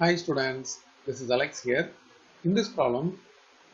Hi students, this is Alex here. In this problem,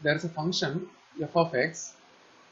there is a function f of x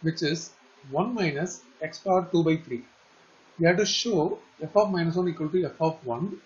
which is 1 minus x power 2 by 3. We have to show f of minus 1 equal to f of 1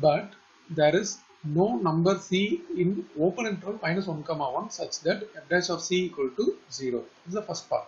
but there is no number c in open interval minus 1 comma 1 such that f dash of c equal to 0. This is the first part.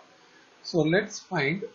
So let's find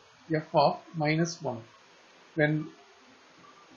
f of minus 1. When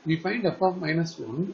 we find f of minus 1,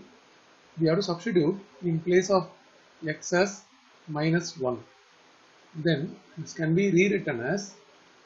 we have to substitute in place of x as minus 1. Then this can be rewritten as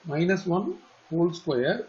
minus 1 whole square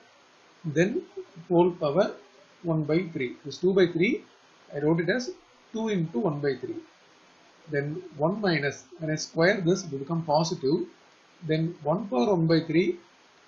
then whole power 1 by 3. This 2 by 3 I wrote it as 2 into 1 by 3. Then 1 minus when I square this will become positive. Then 1 power 1 by 3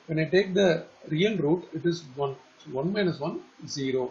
when I take the real root it is 1. So 1 minus 1 0.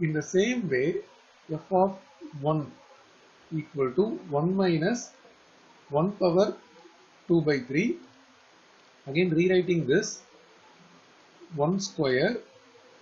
In the same way f of 1 equal to 1 minus 1 power 2 by 3 again rewriting this. 1 square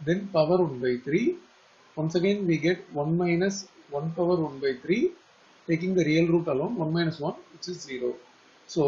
then power 1 by 3 once again we get 1 minus 1 power 1 by 3 taking the real root alone 1 minus 1 which is 0 so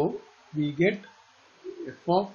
we get f of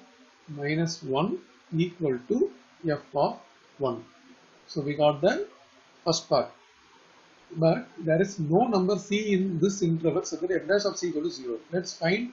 minus 1 equal to f of 1 so we got the first part but there is no number c in this interval so that f dash of c equal to 0 let's find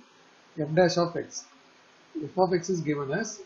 f dash of x f of x is given as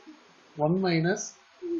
1 minus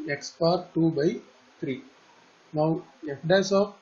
x power 2 by 3. Now f dash of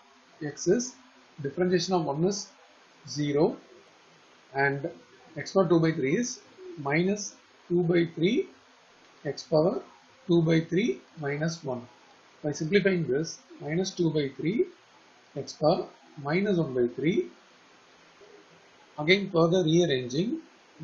x is differentiation of 1 is 0 and x power 2 by 3 is minus 2 by 3 x power 2 by 3 minus 1. By simplifying this minus 2 by 3 x power minus 1 by 3 again further rearranging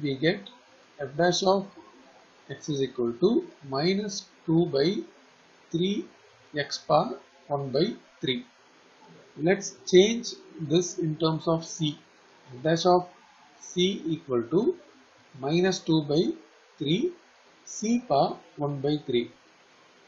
we get f dash of x is equal to minus 2 by 3 x power 1 by 3. Let's change this in terms of c. f dash of c equal to minus 2 by 3 c power 1 by 3.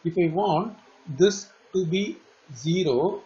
If I want this to be 0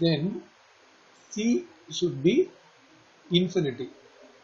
then c should be infinity.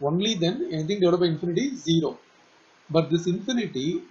Only then anything divided by infinity is 0 but this infinity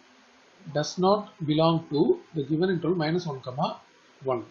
does not belong to the given interval minus 1 comma 1.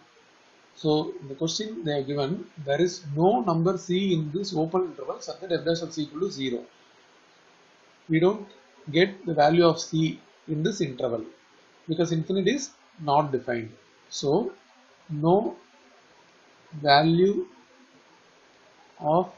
So in the question they have given there is no number c in this open interval such that f dash of c equal to 0. We don't get the value of c in this interval because infinity is not defined. So no value of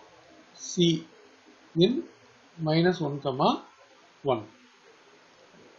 c in minus 1 comma 1.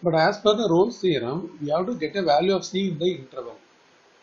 But as per the Rolle's theorem, we have to get a value of c in the interval.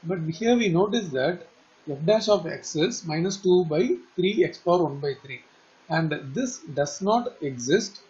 But here we notice that f dash of x is minus 2 by 3 x power 1 by 3. And this does not exist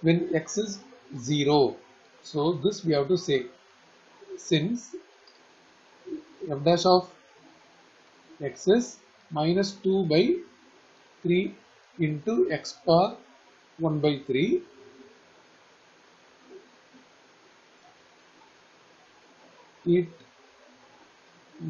when x is 0. So this we have to say since f dash of x is minus 2 by 3 into x power 1 by 3 it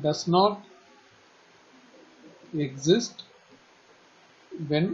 does not exist when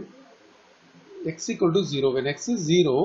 x equal to 0 when x is 0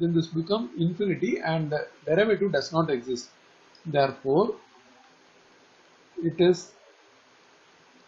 then this become infinity and the derivative does not exist. Therefore it is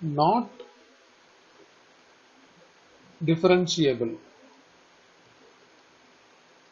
not differentiable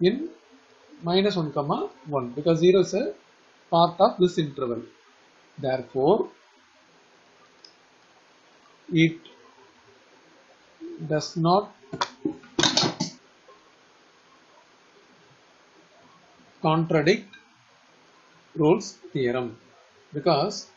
in minus 1 comma 1 because 0 is a part of this interval. Therefore, it does not contradict Rolle's theorem because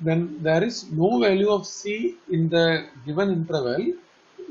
when there is no value of c in the given interval,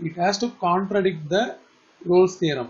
it has to contradict the Rolle's theorem,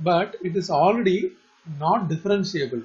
but it is already not differentiable.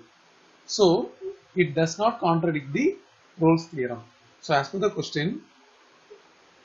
So, it does not contradict the Rolle's theorem. So as per the question,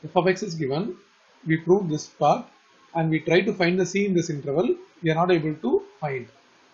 f of x is given, we prove this part and we try to find the c in this interval, we are not able to find.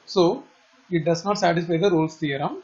So it does not satisfy the Rolle's theorem,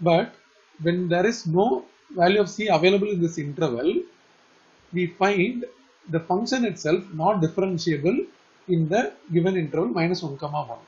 but when there is no value of c available in this interval, we find the function itself not differentiable in the given interval minus 1 comma 1.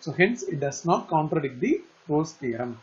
So hence it does not contradict the Rolle's theorem.